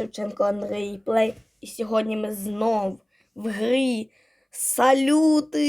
Шевченко Андрій Плей. І сьогодні ми знов в грі салюти.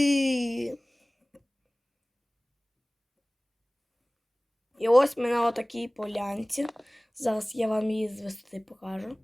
І ось ми на отакій полянці. Зараз я вам її з покажу.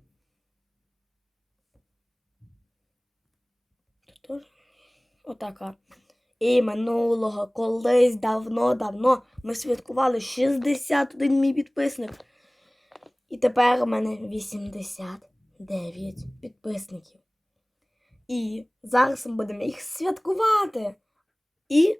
Отака. І минулого колись давно-давно ми святкували 61 мій підписник. І тепер у мене 89 підписників. І зараз ми будемо їх святкувати. І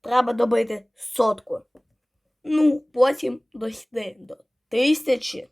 треба добити сотку. Ну, потім дойти до тисячі.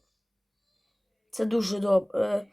Це дуже добре.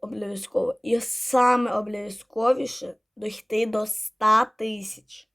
Обов'язково. І саме обов'язковіше дойти до 100 тисяч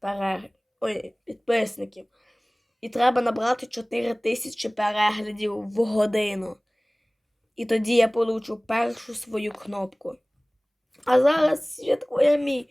переглядів. Ой, підписників. І треба набрати 4 тисячі переглядів в годину. І тоді я получу першу свою кнопку. А зараз святкує мій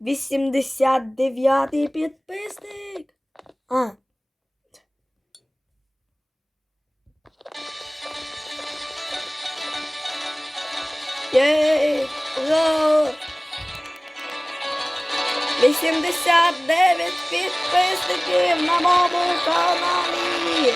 89-й підписник. А. Єй! 89 підписників на моєму каналі!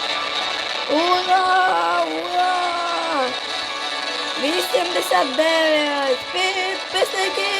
Ура! Ура! 89 підписників!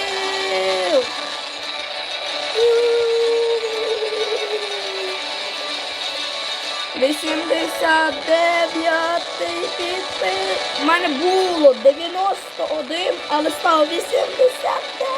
Вісімдесят дев'ятий підпис. У мене було 91, але стало 89.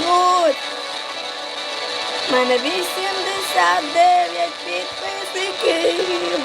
Ось. У мене 89 підписників.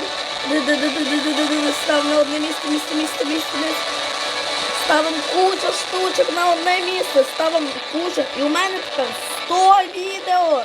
Став на одне місце, місце, місце, місце, місце. Ставимо кучу штучок на одне місце, ставимо кучу. І у мене тепер 100 відео.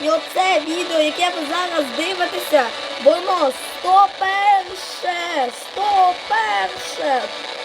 І оце відео, яке ви зараз дивитеся, воно 101, 101.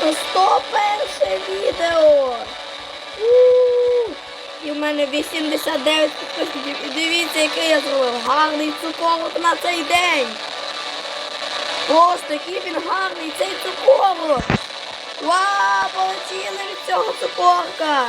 То 101 відео. У! І в мене 89 підписників. І дивіться, який я зробив гарний цукорок на цей день. Просто який він гарний цей цукорок. Вау, полетіли від цього цукорка.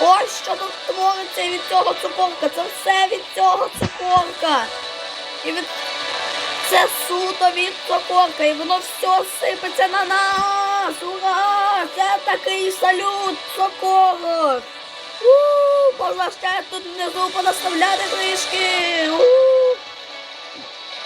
Ось що тут твориться від цього цукорка. Це все від цього цукорка. І від... Це суто від цукорка. І воно все сипеться на нас. Ура! Це такий салют цукорок. У, Можна ще тут внизу понаставляти трішки. У.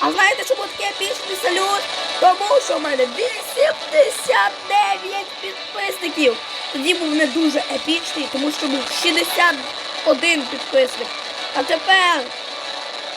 А знаєте, чому такий епічний салют? Тому що в мене 89 підписників. Тоді був не дуже епічний, тому що був 61 підписник. А тепер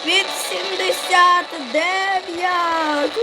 від 79. У,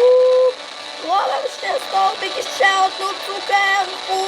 ще стовпик і ще одну цукерку.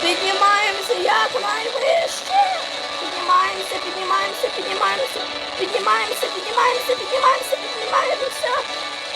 Піднімаємося якнайвище. Піднімаємося, піднімаємося, піднімаємося, піднімаємося, піднімаємося, піднімаємося, піднімаємося.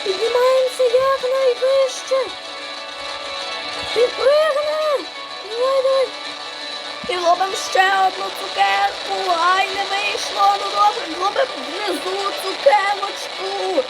Піднімаємося якнайвище. Підпригни! Давай, давай. І робимо ще одну цукерку. Добре, робимо внизу цукерочку.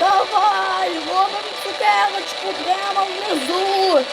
Давай, робимо цукерочку прямо внизу.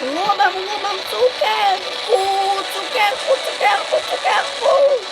Робимо, робимо цукерку. Цукерку, цукерку, цукерку.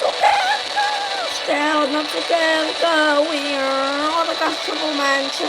Цукерка. Ще одна цукерка. Така, щоб менше.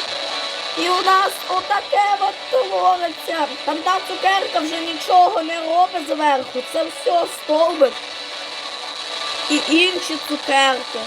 І у нас отаке от твориться. Там та цукерка вже нічого не робить зверху. Це все стовбик. І інші цукерки.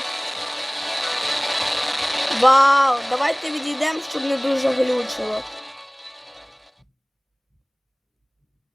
Вау! Давайте відійдемо, щоб не дуже глючило.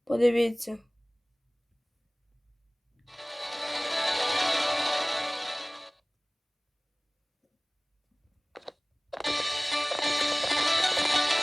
Подивіться.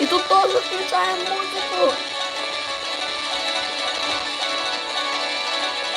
І тут теж включаємо музику.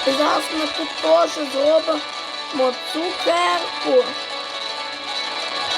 Зараз ми тут теж зробимо цукерку.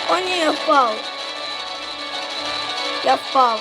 О, ні, я впав. Я впав.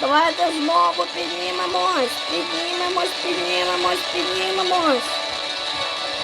Давайте знову піднімемось, піднімемось, піднімемось, піднімемось.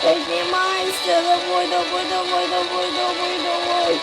Піднімайся, давай, давай, давай, давай, давай,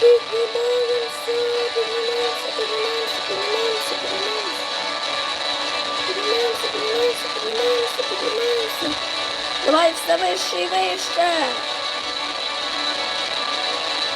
Піднімаємося, піднімаємося, піднімаємося, піднімаємося, піднімаємося. Піднімаємося, піднімаємося, піднімаємося. Давай все вище і вище.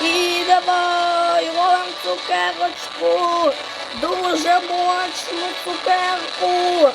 І давай ловим цукерочку. Дуже мощну цукерку.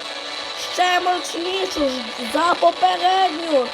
Ще мощнішу за попередню.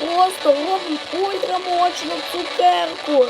Просто робимо ультрамощну цукерку.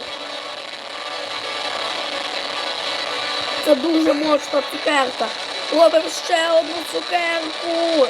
Це дуже мощна цукерка. Робимо ще одну цукерку.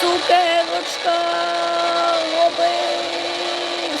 Цукерочка робиш.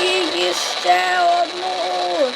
І ще одну.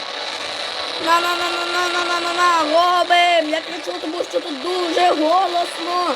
На на на на на на на на на робим. Я кричу, тому що тут дуже голосно.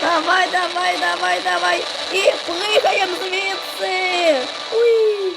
Давай, давай, давай, давай. І пригаємо звідси. Уй.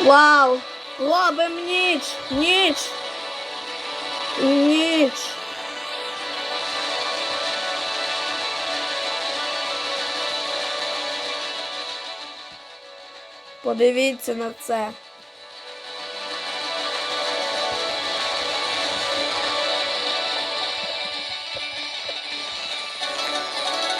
Вау. Робим ніч. Ніч. Ніч. Подивіться на це.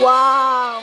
Вау!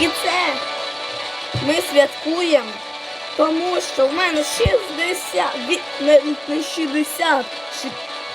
І це ми святкуємо, тому що в мене 60, не, не 60,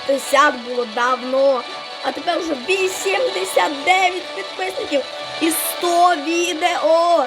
60 було давно, а тепер вже 89 підписників і 100 відео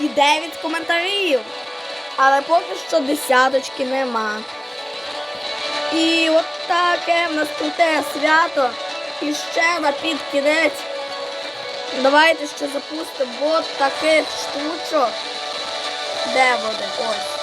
і 9 коментарів. Але поки що десяточки нема. І от таке в нас круте свято. І ще на під кінець. Давайте ще запустимо от таких штучок. Де вони? Ось.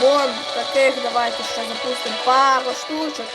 Вон таких давайте ще запустимо пару штучок.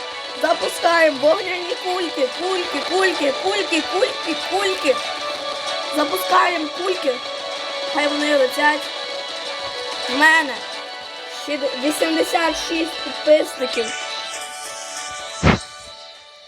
Запускаємо вогняні кульки, кульки, кульки, кульки, кульки, кульки. Запускаємо кульки. Хай вони летять. В мене 86 підписників.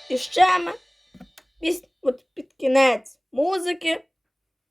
І ще ми під кінець музики,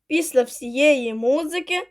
після всієї музики,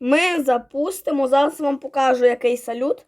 ми запустимо. Зараз вам покажу який салют.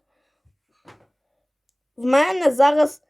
В мене зараз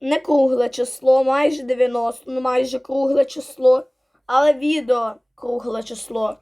не кругле число, майже 90, ну майже кругле число, але відео кругле число.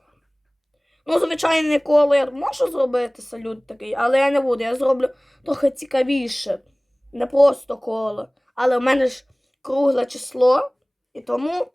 Ну, звичайно, ніколи я можу зробити салют такий, але я не буду. Я зроблю трохи цікавіше. Не просто коло. Але в мене ж кругле число, і тому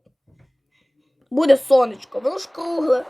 буде сонечко. Воно ж кругле.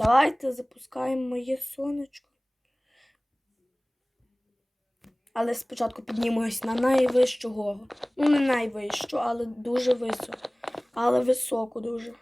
Давайте запускаємо моє сонечко. Але спочатку піднімусь на найвищу гору. Ну, не найвищу, але дуже високо. Але високу дуже.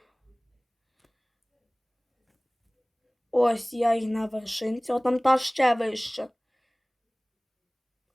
Ось я і на вершинці. О, там та ще вище.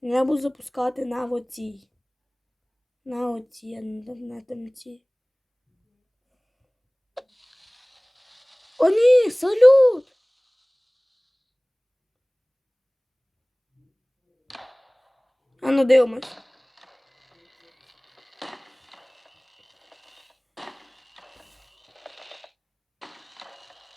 Я буду запускати на оцій. На оцій, а не на темці. О, ні, салют! А ну дивимось.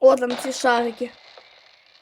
О, там ці шарики.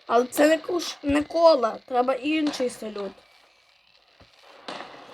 Але це не куш... не кола. Треба інший салют.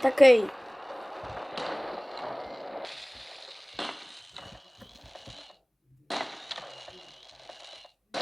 Такий.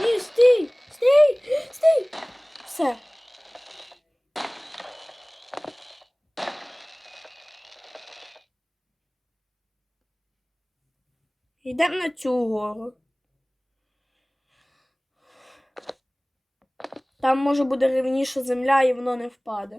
Ні, стій! Стій! Стій! Все. Йдемо на цю гору. Там може буде рівніша земля і воно не впаде.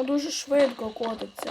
Воно дуже швидко котиться.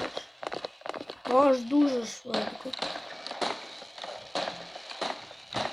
Аж дуже швидко.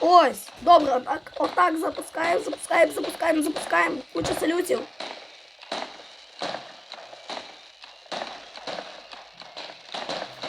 Ось, добре, отак, отак запускаємо, запускаємо, запускаємо, запускаємо. Куча салютів.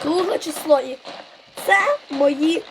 Кругле число і це мої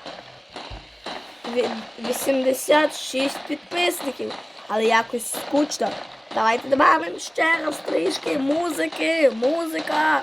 86 підписників. Але якось скучно. Давайте додамо ще раз трішки музики, музика.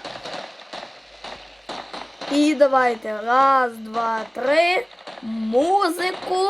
І давайте раз, два, три. Музику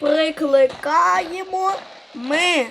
прикликаємо ми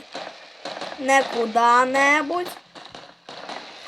не куди-небудь,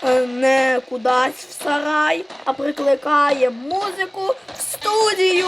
е, не кудись в сарай, а прикликаємо музику в студію.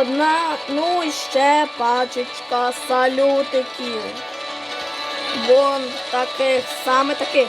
Одна, ну і ще пачечка салютиків. Вон таких, саме таких.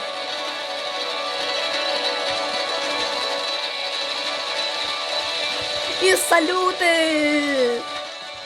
І салюти!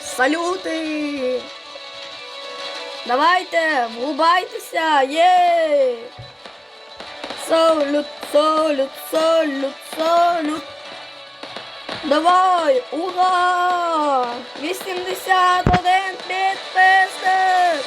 Салюти! Давайте, врубайтеся! Є! Салют, салют, салют, салют! Давай! Ура! 81 підписник!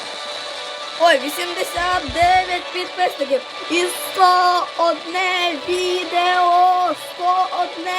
Ой, 89 підписників! І 101 відео! 101!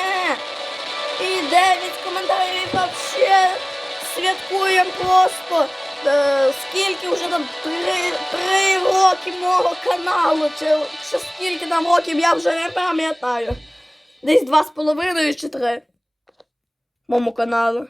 І 9 коментарів вообще святкуємо просто. Е, скільки вже там три, три роки мого каналу, чи, чи скільки там років, я вже не пам'ятаю. Десь два з половиною чи три. Моєму каналу.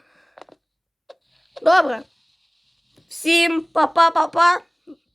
Добре. Всім па-па-па-па.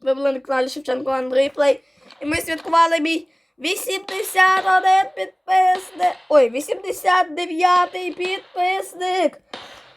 Ви були на каналі Шевченко Андрій Плей. І ми святкували мій 81 підписник. Ой, 89 підписник.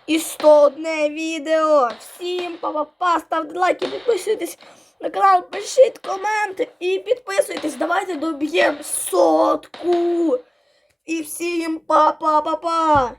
І 101 відео. Всім па-па-па. Ставте лайки, підписуйтесь на канал, пишіть коменти і підписуйтесь. Давайте доб'ємо сотку. І всім па-па-па-па.